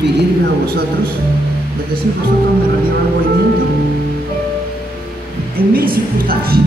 dirigirme a vosotros, es decir, vosotros me refiero al movimiento, en mil circunstancias,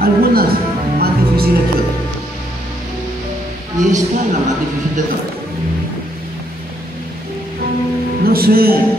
algunas más difíciles que otras, y esta es la más difícil de todas. No sé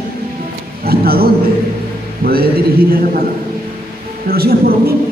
hasta dónde puede dirigir la palabra, pero si es por mí,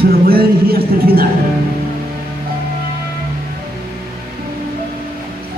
se lo voy a dirigir hasta el final.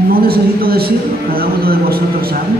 No necesito decirlo, cada uno de vosotros sabe.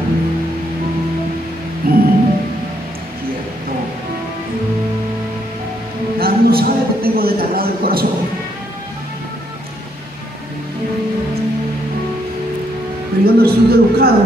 Cierto. Cada uno sabe que tengo desgarrado el corazón. Pero yo no estoy educado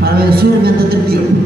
para vencerme antes del tiempo.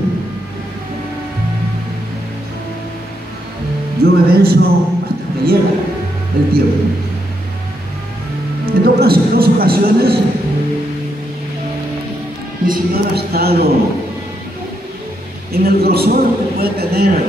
En el grosor que puede tener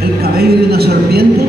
el cabello de una serpiente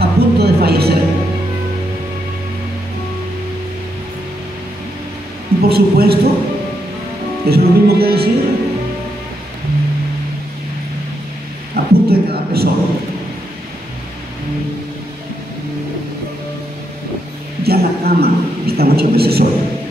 a punto de fallecer. Y por supuesto, es lo mismo que decir, a punto de quedarme solo. Ya la cama está muchas veces sola.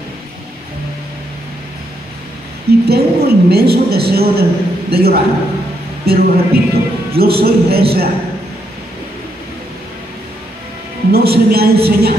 Tengo inmenso deseo de, de llorar. Pero repito, yo soy GSA. No se me ha enseñado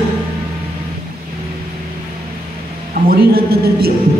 a morir antes del tiempo.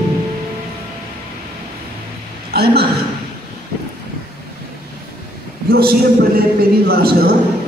Además, yo siempre le he pedido al Señor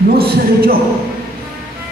no seré yo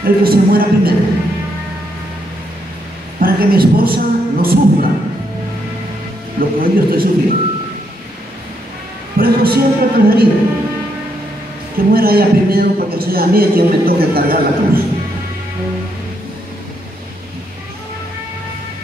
el que se muera primero, que mi esposa no sufra lo que yo estoy sufriendo. Por eso siempre preferido que muera ella primero, porque sea a mí quien me toque cargar la cruz.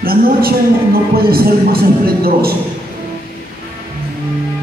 La noche no puede ser más esplendorosa.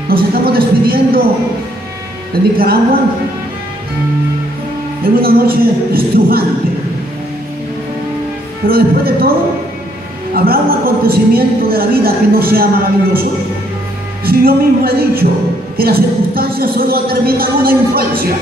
Nos estamos despidiendo de Nicaragua en una noche estrujante. Pero después de todo, habrá un acontecimiento de la vida que no sea maravilloso. Si yo mismo he dicho que las circunstancias solo determinan una influencia,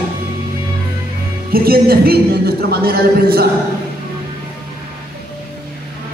que quien define nuestra manera de pensar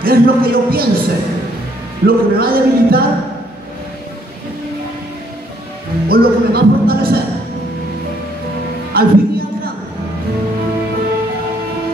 es lo que yo piense, lo que me va a debilitar o lo que me va a fortalecer. Al fin y al cabo,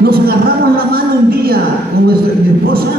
nos agarramos la mano un día con nuestra esposa,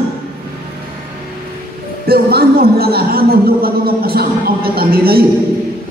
nos la agarramos no cuando nos casamos, aunque también ahí,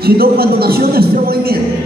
sino cuando nació nuestro movimiento.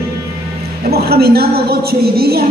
Hemos caminado noche y día,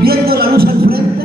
viendo la luz al frente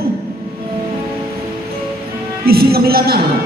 y sin mirar nada.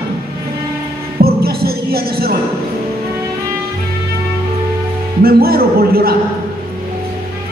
¿Por qué se diría de ser hoy? Me muero por llorar,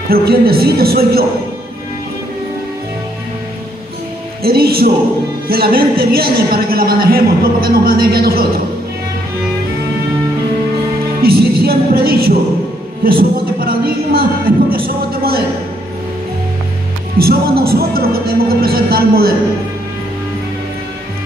pero quien decide soy yo. He dicho que la mente viene para que la manejemos, no porque nos maneje a nosotros. Y si siempre he dicho que somos de paradigma, es porque somos de modelo. Y somos nosotros los que tenemos que presentar el modelo.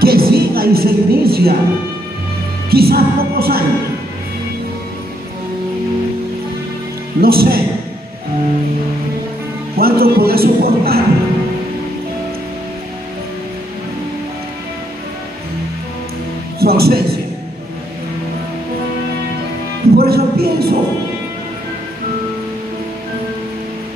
Que siga y se inicia, quizás pocos años. No sé cuánto podré soportar. Su ausencia. Y por eso pienso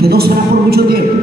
que no será por mucho tiempo.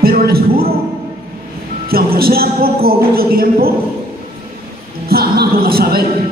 Pero les juro que aunque sea poco o mucho tiempo, jamás van a saber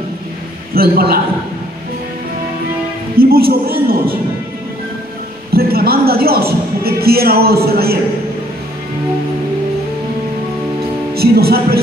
resbalar. Y mucho menos reclamando a Dios porque quiera o se la lleve.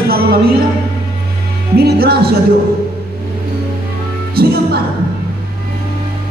Prestado la vida, mil gracias a Dios. Sin embargo,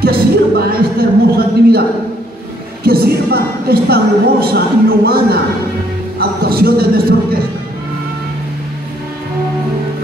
que sirva esta hermosa actividad, que sirva esta hermosa y humana actuación de nuestra orquesta.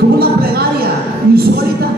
Como una plegaria insólita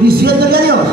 diciéndole a Dios,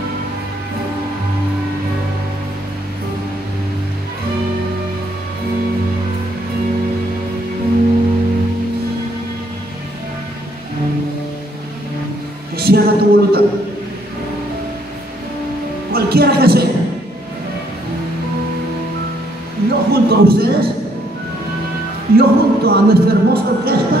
yo junto a nuestra hermosa orquesta,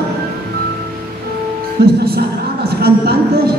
nuestras sagradas cantantes,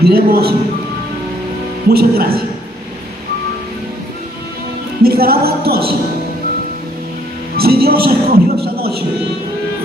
diremos muchas gracias. Nicaragua entonces, si Dios escogió esa noche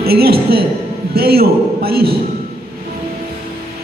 en este bello país,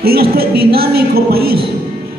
en este dinámico país,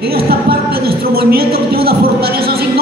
en esta parte de nuestro movimiento que tiene una fortaleza sin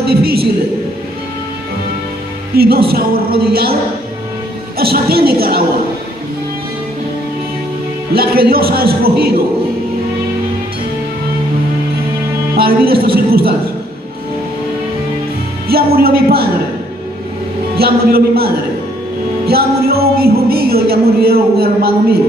situaciones difíciles. Y no se ha arrodillado, es aquí Nicaragua, la que Dios ha escogido para vivir estas circunstancias. Ya murió mi padre, ya murió mi madre, ya murió un hijo mío, ya murió un hermano mío,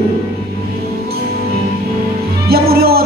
ya murió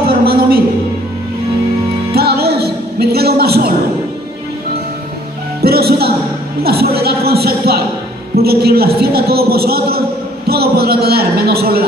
pero es una, una soledad conceptual, porque quien las tiene a todos vosotros, todo podrá tener, menos soledad.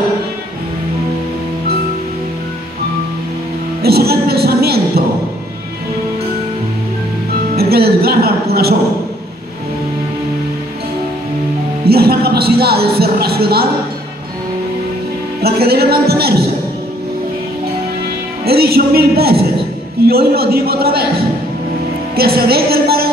Es en el pensamiento el que desgarra el corazón. Y es la capacidad de ser racional la que debe mantenerse. He dicho mil veces y hoy lo digo otra vez, que se venga el mar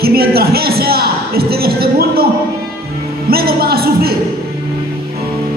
que mientras ese esté en este mundo, menos van a sufrir,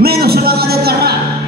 menos se van a desgarrar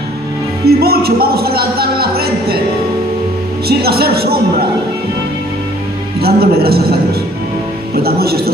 y mucho vamos a levantar la frente sin hacer sombra y dándole gracias a Dios. Pero damos esto.